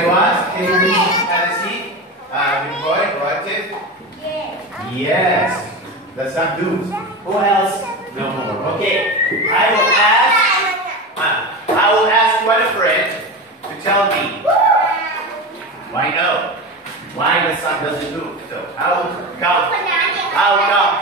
I was? Can you Tennessee? Uh, ah, good boy, proactive? Yes. Yes. That's not do. Who else? No more. Okay. I will ask. Uh, I will ask my friend to tell me why no, why the sun doesn't move? So I how come? will come?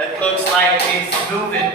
It looks like it's moving.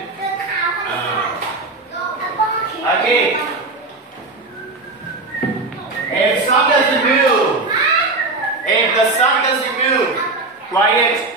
Quiet.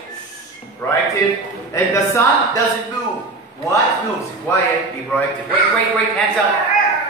Proactive. If the sun doesn't move, what moves? Quiet. Be proactive. Wait, wait, wait. Hands up.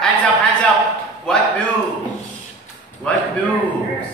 Hands up. Hands up. What moves? What moves?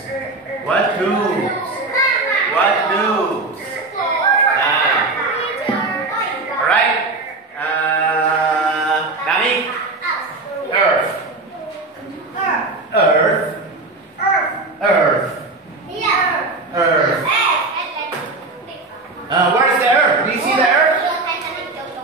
What moves? What moves? Ah. All right. Uh, Nani? Earth. Earth. Earth. Earth. Uh, where's the earth? Do you see the earth?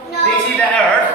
Do you see the earth?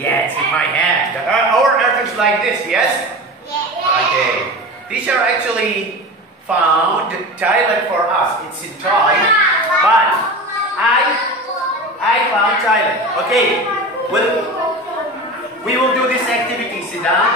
Yeah, it's in my hand. The earth, our earth is like this, yes? Okay. These are actually found Thailand for us. It's in Thai. But I I found Thailand. Okay. We'll, we will do this activity. Sit down.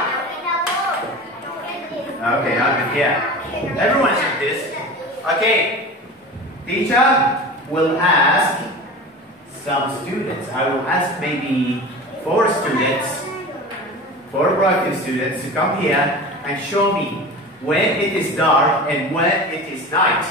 Okay, I'm in here. Everyone's in this. Okay. Teacher will ask some students. I will ask maybe four students, four proactive students to come here and show me when it is dark and when it is night.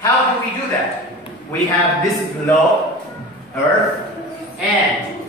How do we do that? We have this globe, earth, and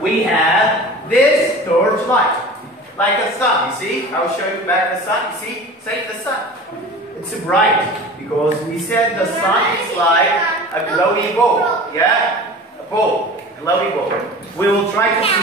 we have this torch light. Like a sun, you see? I'll show you back the sun, you see? Say the sun. It's bright because we said the sun is like a glowy ball. Yeah? A ball. A glowy ball. We will try to see.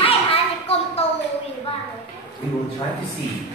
We will try to see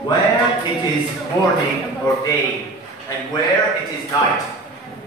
where it is morning or day and where it is night.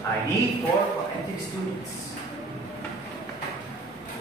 I need four proactive students.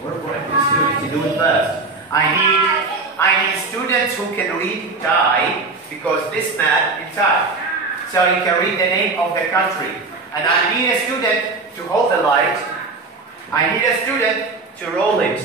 Four proactive students to do it first. I need I need students who can read Thai because this map is Thai. So you can read the name of the country. And I need a student to hold the light. I need a student to roll it.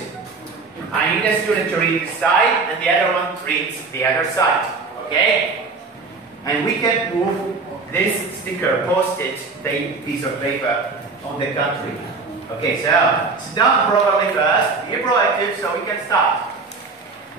I need a student to read this side and the other one reads the other side. Okay? And we can move this sticker, post-it, piece of paper on the country. Okay, so sit down properly first. Be proactive so we can start.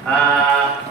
Uh,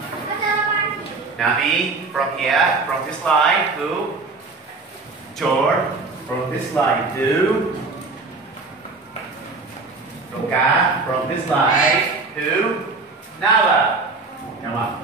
Nami, from here, from this line to Chor, from this line to Toka, from this line to Nava. Nava.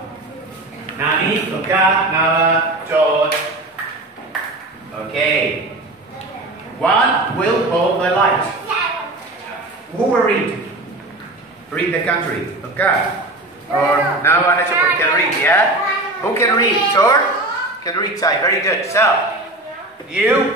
Nami, Toka, Nava, Chor. Okay. One will hold the light. Who will read? Read the country. Okay. Or Nava Nachapur can read, yeah? Who can read? Chor? Can read Thai. Very good. So, you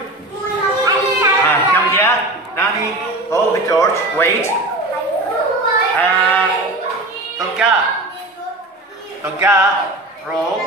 uh, come here. Nami, hold the torch. Wait. Uh, Tonka. Roll.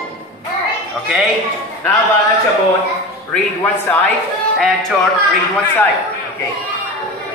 Okay. Now Banachabon, read one side. And Tor, read one side. Okay.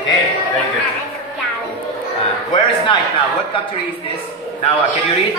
Okay, very good. Uh, where is night now? What country is this? Now, uh, can you read?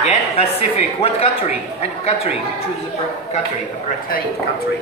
Again, Pacific. What country? And country. You choose a country. A Britain country.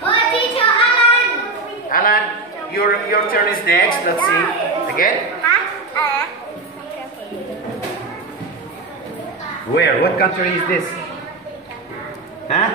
Oh, teacher, Alan, Alan, your your turn is next. Let's see. Again. Where? What country is this? Huh?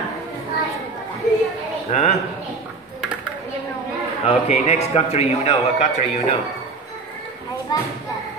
Huh? Okay, next country you know. What country you know?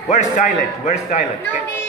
Where's Thailand? Where's Thailand? Okay.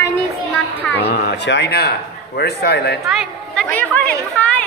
This is Chinese not Thai Ah, China. Where's Thailand? ไทยตะกี้เขาเห็นไทย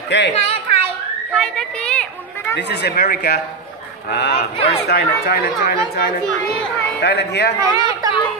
Okay. ไทยไทยตะกี้หมุนไปได้ This is America. Ah, where's Thailand? Thailand, Thailand, Thailand. Thailand here? ถ่ายรูปตรงนี้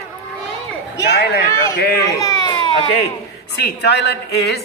อยู่ตรงนี้ Thailand. Okay. Thailand. Okay. See, Thailand is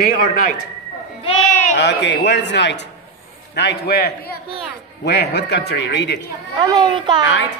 day or night. เด้ Okay, where's night? Night where? เนี่ย Where? What country? Read it. อเมริกา Night?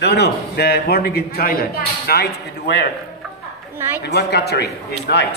No, no. The morning in Thailand. Night in where? Night. In what country is night?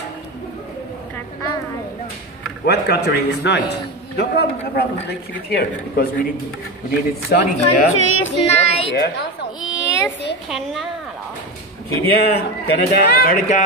What country is night? No problem, no problem. They keep it here because we need we need it sunny here. Country is night. Here. Is Canada. Kenya, Canada, America.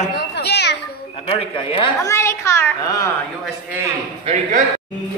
Yeah. America, yeah. America. Ah, USA. Very good.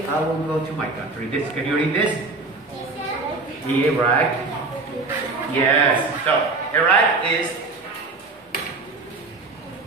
I will go to my country. This, can you read this? Iraq. Yes. So, arrive is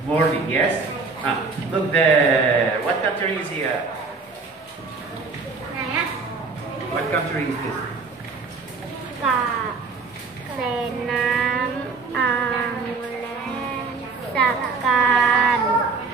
morning, yes? Ah, look there. What country is here? Uh, what country is this?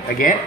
Again?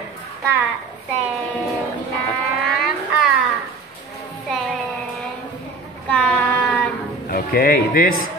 Okay, this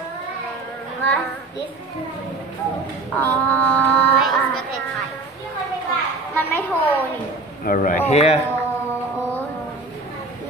มันไม่โทรนี่ All right, here.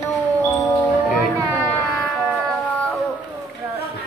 หนูนา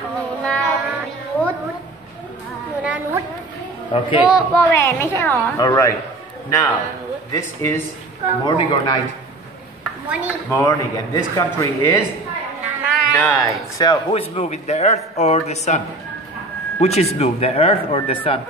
หนูนานุษหนูนานุษ Okay. โบโบแหวนไม่ใช่หรอ All right. Now, this is morning or night? มอนี่ Morning. And this country is night. So, who is moving, the earth or the sun? Which is blue, the earth or the sun?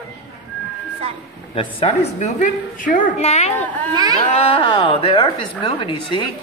Sun. The sun is moving? Sure. Nine. Nine. No, the earth is moving, you see?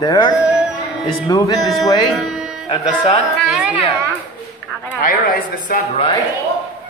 The earth is moving this way, and the sun is here. Higher is the sun, right?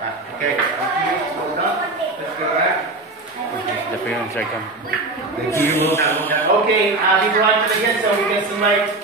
Ah, okay. Let's go back. The parents are coming. Thank you. Okay, I'll be right back again so we can select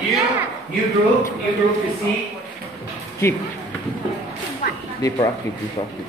You, you group, you group to see. Keep. Be proactive, be proactive.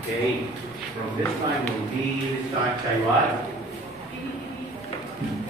Okay, from this time will be time Taiwan.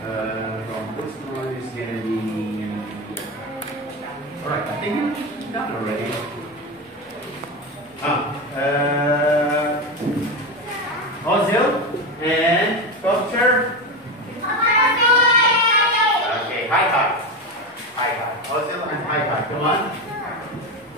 Uh, from this one is gonna be. Alright, I think we've done already. Ah, uh, Ozil and sculpture. Okay, high five. High five. Ozil and high five. Come on.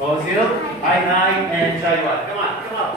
Ozil, five, and Taiwan. Come on, come on.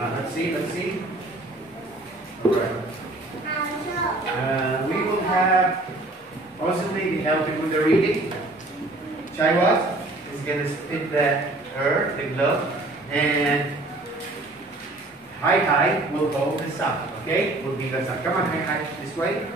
Uh, let's see, let's see. Alright. Uh, we will have Ozil maybe helping with the reading. Chaiwat is gonna spit the earth, the glove, and Hi Hi will hold the sun, okay? Will be the sun. Come on, Hi Hi, this way.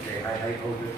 Okay, Hi Hi, hold the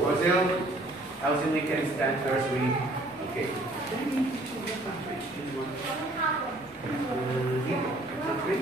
torch. Ozil, Ozil, we can stand first. We, okay. Three.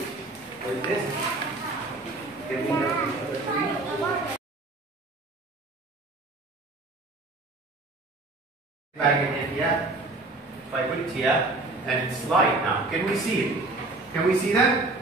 Like this. Can we have the other three? Back in India, by which here, and it's light now. Can we see it? Can we see that?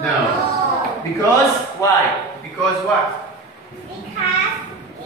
No. Because why? Because what?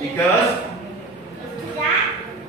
Because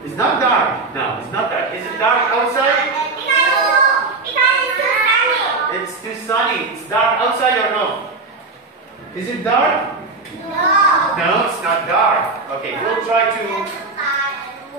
it's not dark. No, it's not dark. Is it dark outside? It's too sunny. It's dark outside or no? Is it dark? No, No, it's not dark. Okay, we'll try to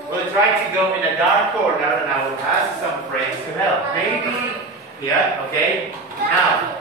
we'll try to go in a dark corner and I will ask some friends to help. Maybe yeah, okay. Now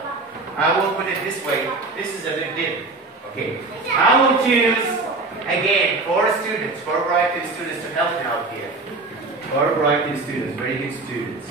I will put it this way. This is a bit dim. Okay. I will choose again four students, four bright students to help me out here. Four bright students, very good students.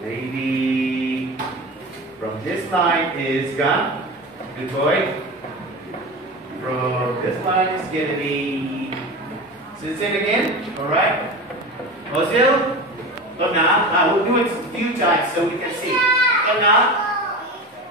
Maybe from this line is Gun. Good boy. From this line is gonna be Sinsin again. Alright. Ozil. Look now. I will do it a few times so we can see. Look now.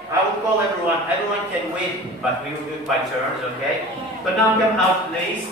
I will call everyone. Everyone can win, but we will do it by turns, okay? But now come out, please.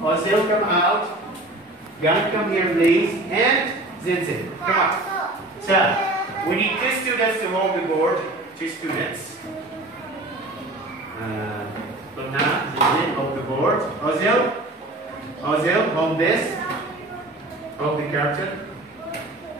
Ozil, come out. Gun, come here, please. And Zinzin, come on. So, we need two students to hold the board. Two students. Uh, now, Zinzin, hold the board. Ozil, Ozil, hold this. Hold the curtain.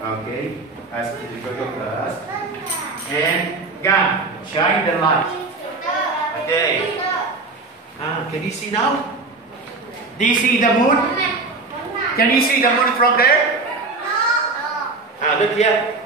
Okay. As the go class. And Gun, shine the light. Okay. Ah, can you see now? Do you see the moon? Can you see the moon from there? Ah, look here.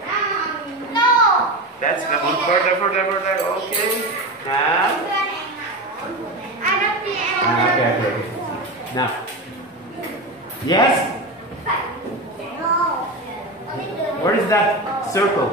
No. That's the moon. Further, further, further. Okay. Now. Ah, okay, okay. okay. Now. Yes? Where is that circle?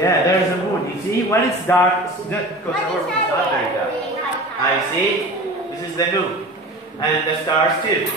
Yeah, there's a moon. You see, when it's dark, it's because the world is not very dark. I see. This is the moon. And the stars too.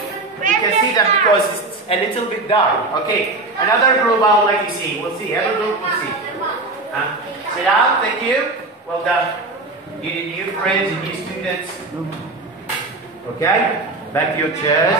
You can see them because it's a little bit dark. Okay, another group I would like to see. We'll see. Every group will see. Huh? Sit down. Thank you. Well done. You need new friends and new students. Okay? Back to your chairs.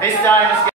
This time